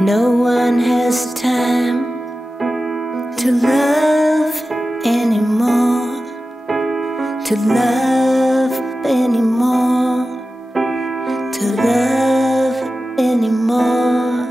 No one has time to love anymore, to love anymore, to love anymore.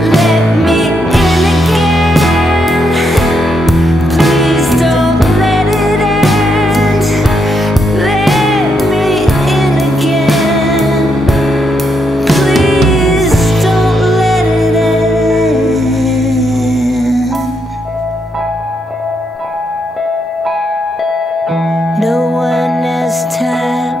no one has time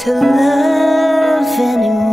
to love anymore.